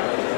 Right.